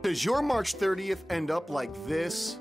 Does your March 30th end up like this?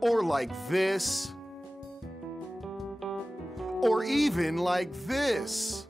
Or like this? Or even like this?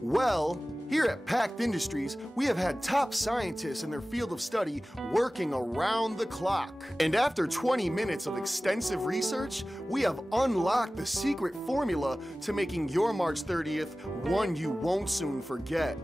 Well, here at Pact Industries, we have had top scientists in their field of study working around the clock. And after 20 minutes of extensive research, we have unlocked the secret formula to making your March 30th one you won't soon forget.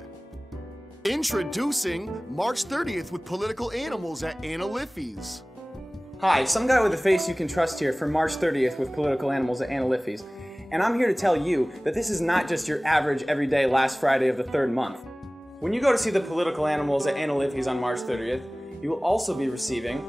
Introducing March 30th with political animals at Anna Liffey's. Hi, some guy with a face you can trust here for March 30th with political animals at Anna Liffey's. And I'm here to tell you that this is not just your average everyday last Friday of the third month. When you go to see the political animals at Anna Liffey's on March 30th, you will also be receiving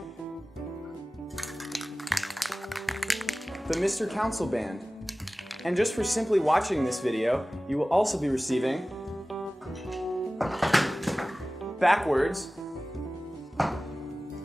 the Mr. Council Band. And just for simply watching this video, you will also be receiving Bacwords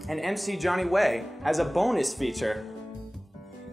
and MC Johnny Wae as a bonus feature.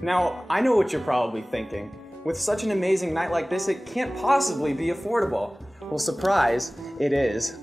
Now, I know what you're probably thinking. With such an amazing night like this, it can't possibly be affordable. Well, surprise, it is.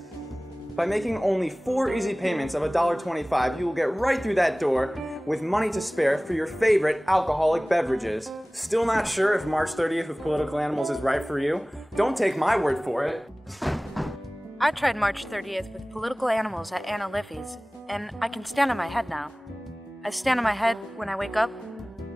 By making only four easy payments of $1.25, you will get right through that door with money to spare for your favorite alcoholic beverages. Still not sure if March 30th with Political Animals is right for you? Don't take my word for it. I tried March 30th with political animals at Anna Liffey's, and I can stand on my head now. I stand on my head when I wake up.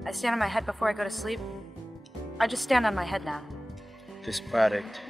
I stand on my head before I go to sleep. I just stand on my head now. This product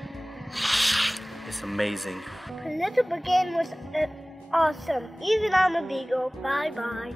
is amazing. Political game was uh, awesome. Even I'm a beagle. Bye bye.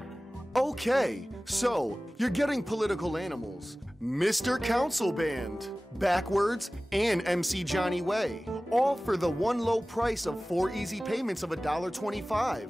Okay, so you're getting political animals, Mr. Council Band, Bacwords, and MC Johnny Wae, all for the one low price of four easy payments of $1.25.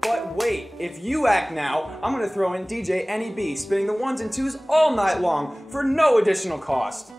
But wait, if you act now, I'm gonna throw in DJ NEB spinning the ones and twos all night long for no additional cost.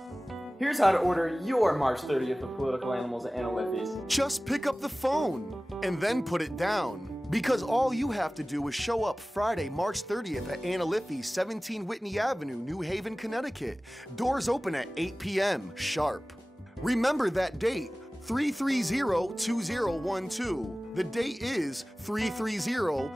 Here's how to order your March 30th of Political Animals at Liffey's. Just pick up the phone and then put it down. Because all you have to do is show up Friday, March 30th at Anna Liffey's, 17 Whitney Avenue, New Haven, Connecticut. Doors open at 8 p.m. sharp. Remember that date, 330-2012. The date is 330-2012.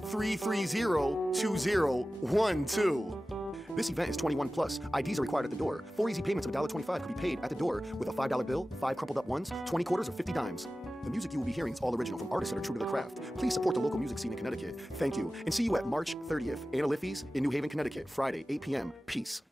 330-2012. This event is 21 plus. IDs are required at the door. Four easy payments of $1.25 could be paid at the door with a $5 bill, five crumpled up ones, 20 quarters, or 50 dimes. The music you will be hearing is all original from artists that are true to their craft. Please support the local music scene in Connecticut. Thank you, and see you at March 30th, Anna in New Haven, Connecticut, Friday, 8 p.m. Peace.